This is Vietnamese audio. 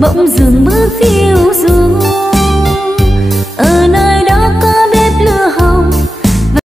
bỗng dường bước phía